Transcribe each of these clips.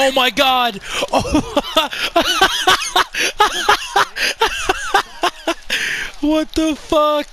Oh my god! Oh. what the fuck?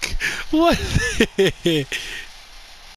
What?